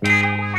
Música